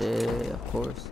Yeah, of course.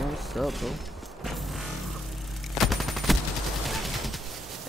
What's up, bro?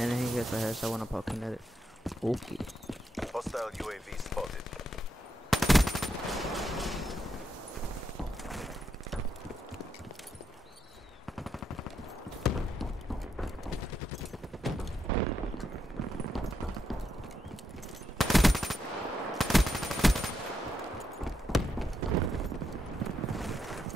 And then he gets a headshot when I'm poking at it. Okay. Hostile UAV spotted.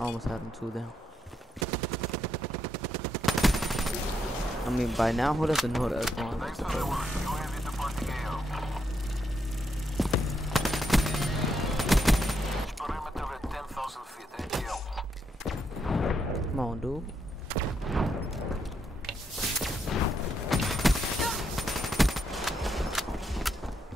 I almost had him two down. I mean, by now, who doesn't know that's wrong? Thanks for the work. UAV departing AO. Perimeter at 10,000 feet. ATL. Come on, dude.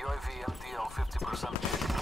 UAV MTL 50%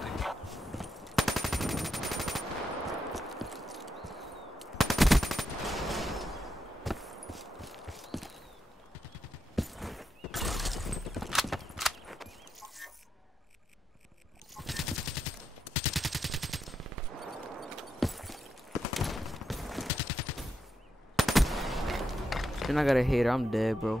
Then I got a hater. I'm dead, bro.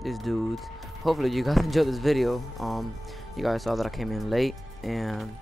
This dude. Hopefully you guys enjoyed this video. Um, you guys saw that I came in late, and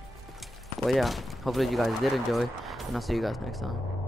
well, yeah. Hopefully you guys did enjoy, and I'll see you guys next time.